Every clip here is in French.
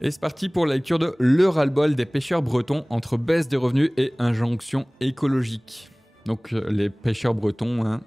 Et c'est parti pour la lecture de Le ras-le-bol des pêcheurs bretons entre baisse des revenus et injonction écologique. Donc euh, les pêcheurs bretons, hein.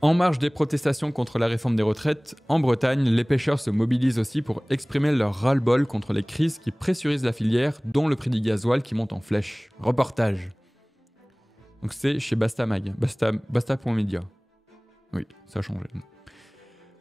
En marge des protestations contre la réforme des retraites, en Bretagne, les pêcheurs se mobilisent aussi pour exprimer leur ras-le-bol contre les crises qui pressurisent la filière, dont le prix du gasoil qui monte en flèche. Reportage. Donc c'est chez Bastamag, Basta, Basta.media. Oui, ça a changé.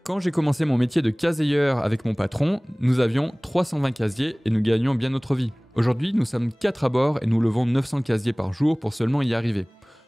Quand j'ai commencé mon métier de caseyeur avec mon patron, nous avions 320 casiers et nous gagnions bien notre vie. Aujourd'hui, nous sommes 4 à bord et nous levons 900 casiers par jour pour seulement y arriver.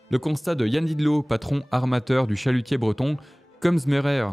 Le constat de Yann Didlot, patron armateur du chalutier breton, comme Zmerer,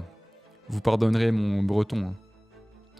vous pardonnerez mon breton, hein.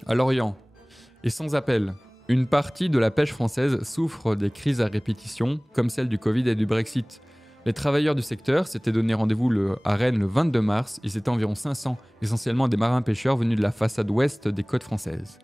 à Lorient, et sans appel. Une partie de la pêche française souffre des crises à répétition, comme celle du Covid et du Brexit. Les travailleurs du secteur s'étaient donné rendez-vous à Rennes le 22 mars. Ils étaient environ 500, essentiellement des marins pêcheurs venus de la façade ouest des côtes françaises.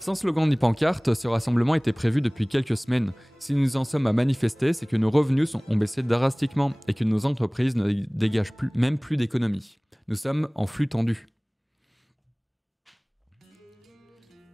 Sans slogan ni pancarte, ce rassemblement était prévu depuis quelques semaines. Si nous en sommes à manifester, c'est que nos revenus ont baissé drastiquement et que nos entreprises ne dégagent même plus d'économies. Nous sommes en flux tendu.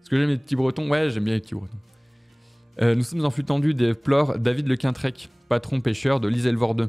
Est-ce que j'aime les petits bretons? Ouais, j'aime bien les petits bretons. Euh, nous sommes en flux tendu, déplore David Le Quintrec, patron pêcheur de l'Iselvore 2.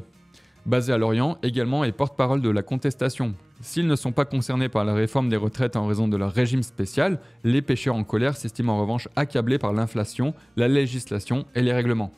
Basé à Lorient, également et porte-parole de la contestation. S'ils ne sont pas concernés par la réforme des retraites en raison de leur régime spécial, les pêcheurs en colère s'estiment en revanche accablés par l'inflation, la législation et les règlements.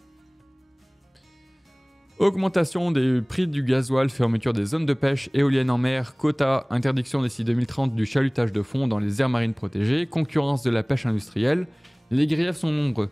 Augmentation des prix du gasoil, fermeture des zones de pêche, éoliennes en mer, quotas, interdiction d'ici 2030 du chalutage de fond dans les aires marines protégées, concurrence de la pêche industrielle, les griefs sont nombreux.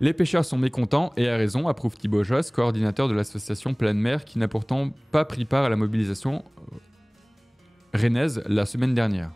Les pêcheurs sont mécontents et à raison, approuve Thibaut Josse, coordinateur de l'association Pleine Mer, qui n'a pourtant pas pris part à la mobilisation euh, rennaise la semaine dernière.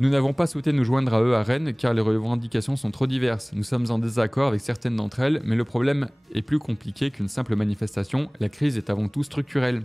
Nous n'avons pas souhaité nous joindre à eux à Rennes car les revendications sont trop diverses. Nous sommes en désaccord avec certaines d'entre elles, mais le problème est plus compliqué qu'une simple manifestation. La crise est avant tout structurelle.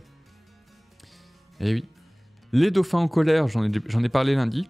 Eh oui. Les dauphins en colère, j'en ai, ai parlé lundi.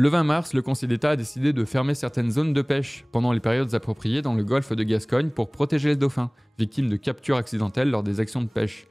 Le 20 mars, le Conseil d'État a décidé de fermer certaines zones de pêche pendant les périodes appropriées dans le golfe de Gascogne pour protéger les dauphins, victimes de captures accidentelles lors des actions de pêche.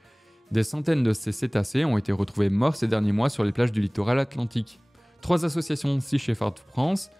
Des centaines de ces cétacés ont été retrouvés morts ces derniers mois sur les plages du littoral atlantique. Trois associations, Sea Shepherd France,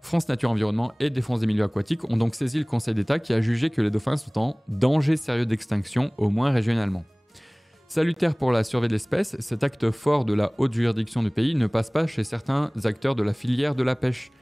France Nature Environnement et Défense des milieux aquatiques ont donc saisi le Conseil d'État qui a jugé que les dauphins sont en danger sérieux d'extinction, au moins régionalement. Salutaire pour la survie de l'espèce, cet acte fort de la haute juridiction du pays ne passe pas chez certains acteurs de la filière de la pêche.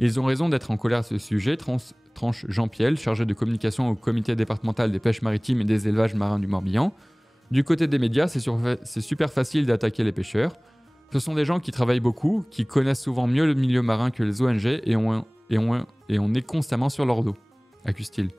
Ils ont raison d'être en colère à ce sujet, tranche Jean Piel, chargé de communication au comité départemental des pêches maritimes et des élevages marins du Morbihan. Du côté des médias, c'est super facile d'attaquer les pêcheurs. Ce sont des gens qui travaillent beaucoup, qui connaissent souvent mieux le milieu marin que les ONG et on, est constamment sur leur dos, accuse-t-il.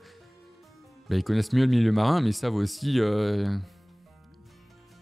Ben, ils connaissent mieux le milieu marin, mais ils savent aussi euh,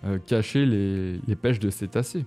euh, cacher les, pêches de cétacés.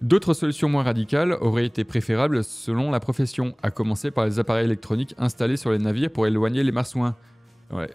D'autres solutions moins radicales auraient été préférables selon la profession, à commencer par les appareils électroniques installés sur les navires pour éloigner les marsouins.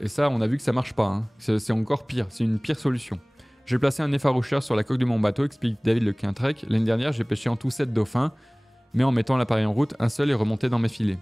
et ça, on a vu que ça marche pas. Hein. C'est encore pire, c'est une pire solution. J'ai placé un effaroucheur sur la coque de mon bateau, explique David Le Quintrec. L'année dernière, j'ai pêché en tout 7 dauphins, mais en mettant l'appareil en route, un seul est remonté dans mes filets.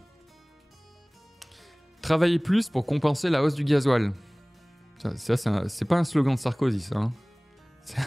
Travailler plus pour compenser la hausse du gasoil. Ça, c'est pas un slogan de Sarkozy, ça. Hein.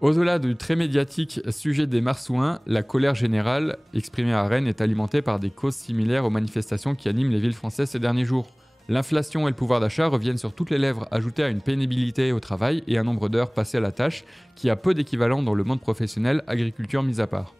Au-delà du très médiatique sujet des marsouins, la colère générale exprimée à Rennes est alimentée par des causes similaires aux manifestations qui animent les villes françaises ces derniers jours. L'inflation et le pouvoir d'achat reviennent sur toutes les lèvres, ajoutés à une pénibilité au travail et un nombre d'heures passées à la tâche qui a peu d'équivalent dans le monde professionnel, agriculture mise à part.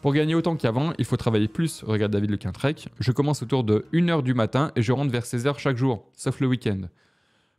Pour gagner autant qu'avant, il faut travailler plus, regarde David Le Quintrec. Je commence autour de 1h du matin et je rentre vers 16h chaque jour, sauf le week-end.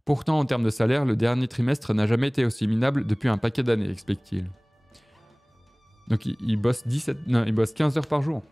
Pourtant, en termes de salaire, le dernier trimestre n'a jamais été aussi minable depuis un paquet d'années, explique-t-il. Donc ils, bossent 17, ils bossent 15 heures par jour.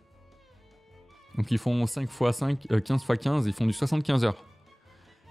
Donc ils font 5 x 5, 15 x 15, ils font du 75 heures.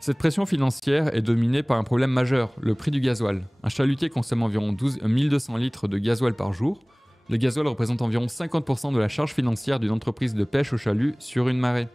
Cette pression financière est dominée par un problème majeur, le prix du gasoil. Un chalutier consomme environ 12, 1200 litres de gasoil par jour. Le gasoil représente environ 50% de la charge financière d'une entreprise de pêche au chalut sur une marée.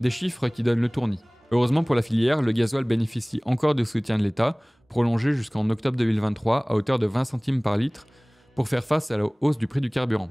Des chiffres qui donnent le tournis. Heureusement pour la filière, le gasoil bénéficie encore du soutien de l'État, prolongé jusqu'en octobre 2023 à hauteur de 20 centimes par litre, pour faire face à la hausse du prix du carburant.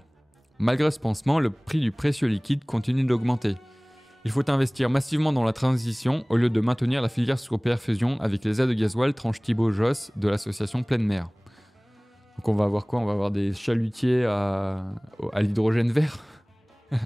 Malgré ce pansement, le prix du précieux liquide continue d'augmenter. Il faut investir massivement dans la transition au lieu de maintenir la filière sous perfusion avec les aides de gasoil, tranche Thibaut Joss de l'association Pleine Mer. Donc on va avoir quoi? On va avoir des chalutiers à, à l'hydrogène vert?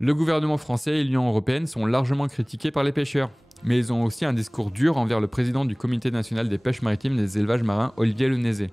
Le gouvernement français et l'Union européenne sont largement critiqués par les pêcheurs, mais ils ont aussi un discours dur envers le président du Comité national des pêches maritimes et des élevages marins, Olivier Lenézé,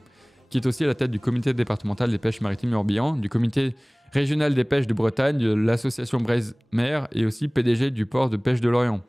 qui est aussi à la tête du Comité départemental des pêches maritimes Morbihan, du Comité régional des pêches de Bretagne, de l'association Braise-Mer et aussi PDG du port de pêche de Lorient.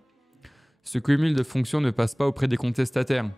Ce cumul de fonctions ne passe pas auprès des contestataires.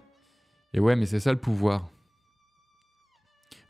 Et ouais, mais c'est ça le pouvoir.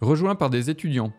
Rejoint par des étudiants,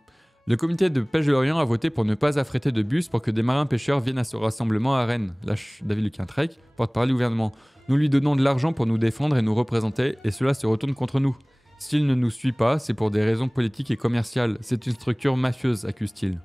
le comité de pêche de l'Orient a voté pour ne pas affréter de bus pour que des marins pêcheurs viennent à ce rassemblement à Rennes. Lâche David Lequintrec, porte-parole du gouvernement. Nous lui donnons de l'argent pour nous défendre et nous représenter, et cela se retourne contre nous. S'il ne nous suit pas, c'est pour des raisons politiques et commerciales. C'est une structure mafieuse, accuse-t-il.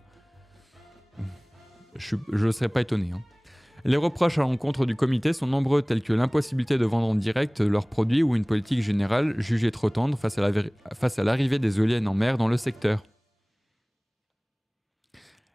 Je ne serais pas étonné. Hein. Les reproches à l'encontre du comité sont nombreux, tels que l'impossibilité de vendre en direct leurs produits ou une politique générale jugée trop tendre face à l'arrivée des éoliennes en mer dans le secteur.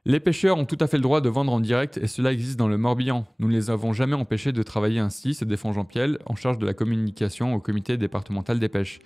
Les pêcheurs ont tout à fait le droit de vendre en direct et cela existe dans le Morbihan. Nous ne les avons jamais empêchés de travailler ainsi, se défend Jean-Piel, en charge de la communication au comité départemental des pêches.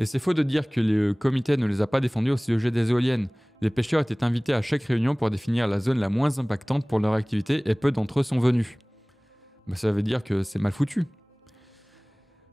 Et c'est faux de dire que le comité ne les a pas défendus au sujet des éoliennes. Les pêcheurs étaient invités à chaque réunion pour définir la zone la moins impactante pour leur activité et peu d'entre eux sont venus. Ça veut dire que c'est mal foutu.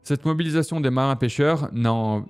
Cette mobilisation des marins pêcheurs n'a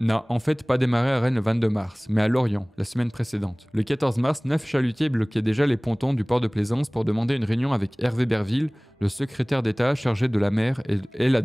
n'a en fait pas démarré à Rennes le 22 mars, mais à Lorient, la semaine précédente. Le 14 mars, neuf chalutiers bloquaient déjà les pontons du port de Plaisance pour demander une réunion avec Hervé Berville, le secrétaire d'État chargé de la mer, et, la,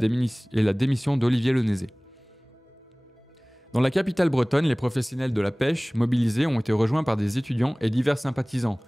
démission d'Olivier Lenézé. Dans la capitale bretonne, les professionnels de la pêche mobilisés ont été rejoints par des étudiants et divers sympathisants.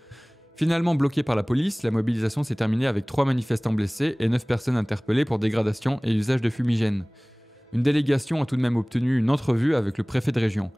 Finalement bloqués par la police, la mobilisation s'est terminée avec trois manifestants blessés et neuf personnes interpellées pour dégradation et usage de fumigène. Une délégation a tout de même obtenu une entrevue avec le préfet de région.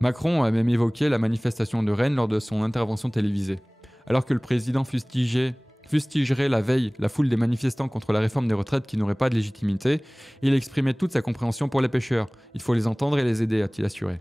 Macron a même évoqué la manifestation de Rennes lors de son intervention télévisée. Alors que le président fustigerait la veille la foule des manifestants contre la réforme des retraites qui n'aurait pas de légitimité, il exprimait toute sa compréhension pour les pêcheurs. Il faut les entendre et les aider, a-t-il assuré.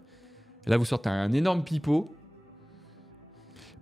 Là, vous sortez un énorme pipeau.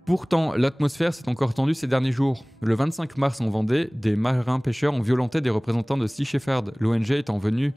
Pourtant, l'atmosphère s'est encore tendue ces derniers jours. Le 25 mars en Vendée, des marins pêcheurs ont violenté des représentants de Sea Shepherd, l'ONG étant venue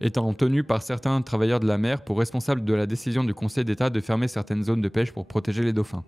étant tenu par certains travailleurs de la mer pour responsables de la décision du Conseil d'État de fermer certaines zones de pêche pour protéger les dauphins.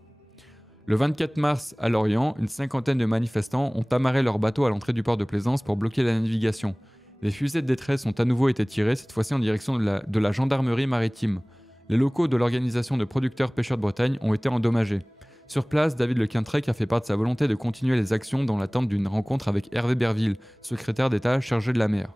Le 24 mars, à Lorient, une cinquantaine de manifestants ont amarré leur bateau à l'entrée du port de Plaisance pour bloquer la navigation. Les fusées de détresse ont à nouveau été tirées, cette fois-ci en direction de la, de la gendarmerie maritime. Les locaux de l'organisation de producteurs pêcheurs de Bretagne ont été endommagés. Sur place, David Lequintrec a fait part de sa volonté de continuer les actions dans l'attente d'une rencontre avec Hervé Berville, secrétaire d'État chargé de la mer.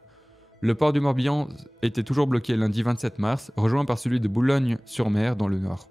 Le port du Morbihan était toujours bloqué lundi 27 mars, rejoint par celui de Boulogne-sur-Mer dans le nord.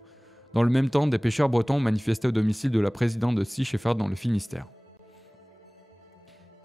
Dans le même temps, des pêcheurs bretons manifestaient au domicile de la présidente de Sea dans le Finistère.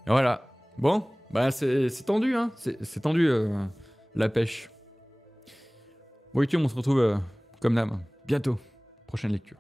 Et voilà. Bon, bah c'est tendu, hein. C'est tendu euh, la pêche. Bon, YouTube, on se retrouve euh, comme d'hab bientôt. Prochaine lecture.